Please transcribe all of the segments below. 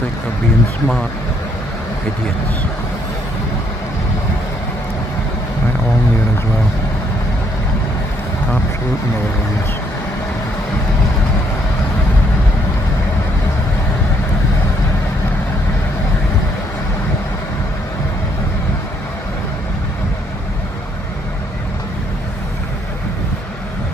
think of being smart idiots.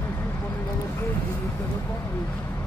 Monsieur, prenez la voiture, je ne savais pas.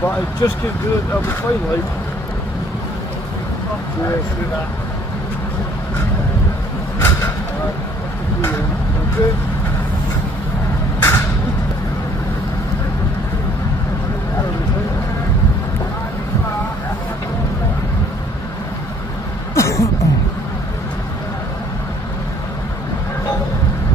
Bad, it just keep doing it, I'll be fine, like.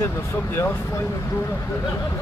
Reckon there's somebody else flying a drone up there.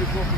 I'll be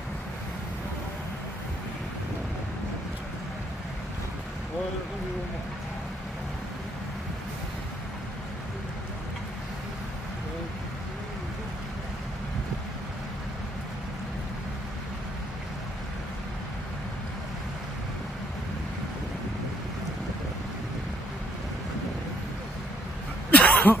Because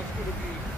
it's going to be